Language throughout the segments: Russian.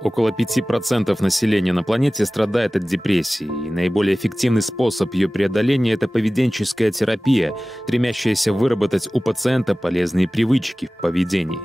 Около 5% населения на планете страдает от депрессии, и наиболее эффективный способ ее преодоления – это поведенческая терапия, стремящаяся выработать у пациента полезные привычки в поведении.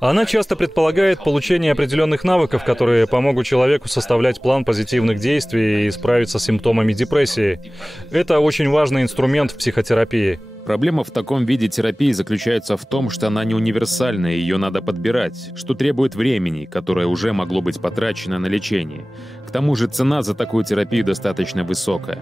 Она часто предполагает получение определенных навыков, которые помогут человеку составлять план позитивных действий и справиться с симптомами депрессии. Это очень важный инструмент в психотерапии. Проблема в таком виде терапии заключается в том, что она не универсальная, ее надо подбирать, что требует времени, которое уже могло быть потрачено на лечение. К тому же цена за такую терапию достаточно высокая.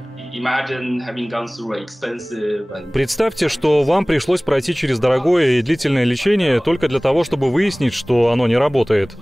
Представьте, что вам пришлось пройти через дорогое и длительное лечение только для того, чтобы выяснить, что оно не работает.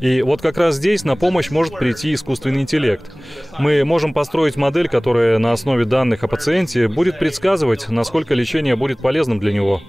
И вот как раз здесь на помощь может прийти искусственный интеллект. Мы можем построить модель, которая на основе данных о пациенте будет предсказывать, насколько лечение решение будет полезным для него.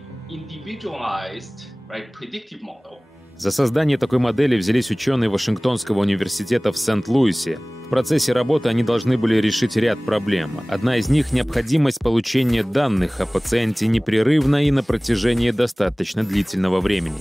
За создание такой модели взялись ученые Вашингтонского университета в Сент-Луисе. В процессе работы они должны были решить ряд проблем. Одна из них — необходимость получения данных о пациенте непрерывно и на протяжении достаточно длительного времени.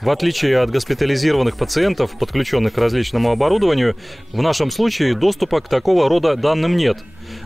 В отличие от госпитализированных пациентов, подключенных к различному оборудованию, в нашем случае доступа к такого рода данным нет.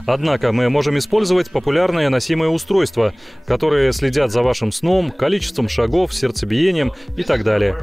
Однако мы можем использовать популярные носимые устройства, которые следят за вашим сном, количеством шагов, сердцебиением и так далее.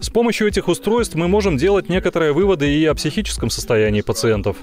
С помощью этих устройств мы можем делать некоторые выводы и о психическом состоянии пациентов.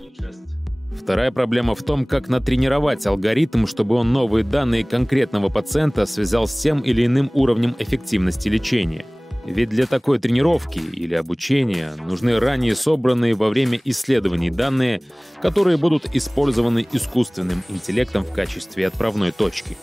Вторая проблема в том, как натренировать алгоритм, чтобы он новые данные конкретного пациента связал с тем или иным уровнем эффективности лечения. Ведь для такой тренировки или обучения нужны ранее собранные во время исследований данные, которые будут использованы искусственным интеллектом в качестве отправной точки.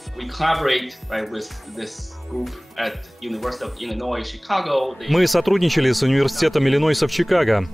Мы сотрудничали с Университетом Иллинойса в Чикаго.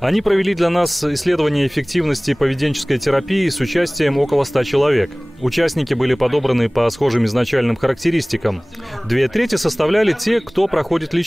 Они провели для нас исследование эффективности поведенческой терапии с участием около 100 человек. Участники были подобраны по схожим изначальным характеристикам. Две трети составляли те, кто проходит лечение,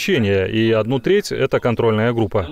и одну треть — это контрольная группа.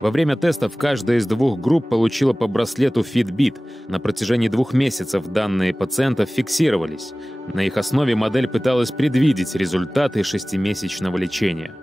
Во время тестов каждая из двух групп получила по браслету Fitbit. На протяжении двух месяцев данные пациентов фиксировались. На их основе модель пыталась предвидеть результаты шестимесячного лечения.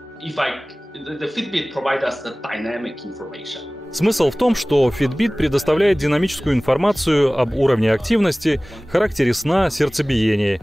Смысл в том, что Fitbit предоставляет динамическую информацию об уровне активности, характере сна, сердцебиении.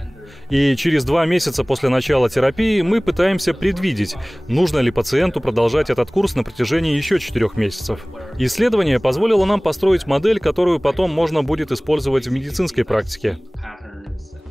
И через два месяца после начала терапии мы пытаемся предвидеть, нужно ли пациенту продолжать этот курс на протяжении еще четырех месяцев. Исследование позволило нам построить модель, которую потом можно будет использовать в медицинской практике.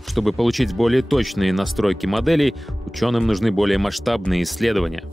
Чтобы получить более точные настройки моделей, ученым нужны более масштабные исследования.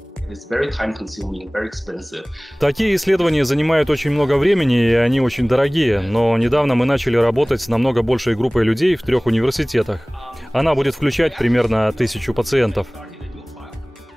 Такие исследования занимают очень много времени, и они очень дорогие, но недавно мы начали работать с намного большей группой людей в трех университетах. Она будет включать примерно тысячу пациентов.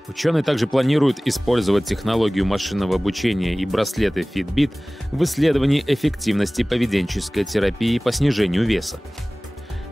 Ученые также планируют использовать технологию машинного обучения и браслеты Fitbit в исследовании эффективности поведенческой терапии по снижению веса.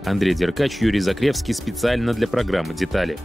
Андрей Деркач, Юрий Закревский специально для программы «Детали».